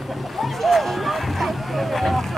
Thank you.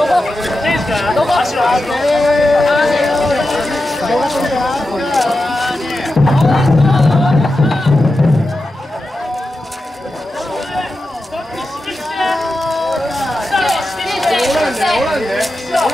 おら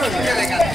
んね。